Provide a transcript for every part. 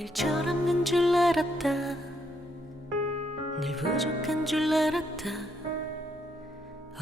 늘 없는 줄 알았다. 늘 부족한 줄 알았다.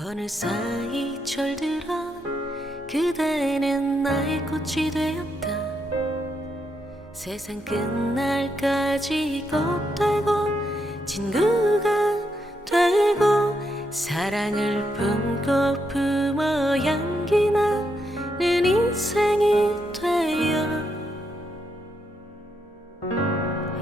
어느 사이 철들어 그대는 나의 꽃이 되었다. 세상 끝날까지 꽃 되고 친구가 되고 사랑을 품고 품어 향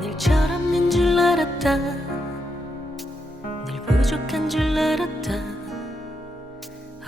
늘 철없는 줄 알았다. 늘 부족한 줄 알았다.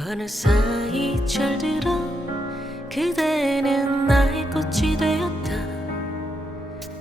어느 사이 철들어 그대는 나의 꽃이 되었다.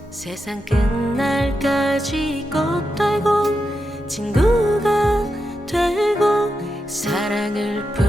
세상 끝날까지 꽃 되고 친구가 되고 사랑을 품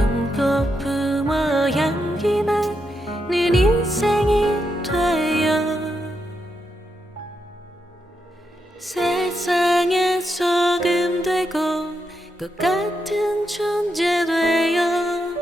것 같은 존재 되어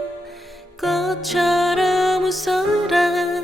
꽃처럼 웃어라.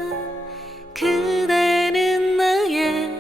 그대는 나의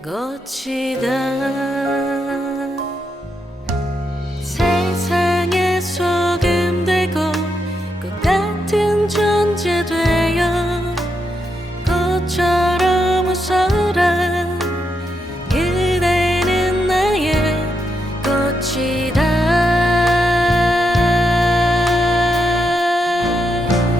꽃이다.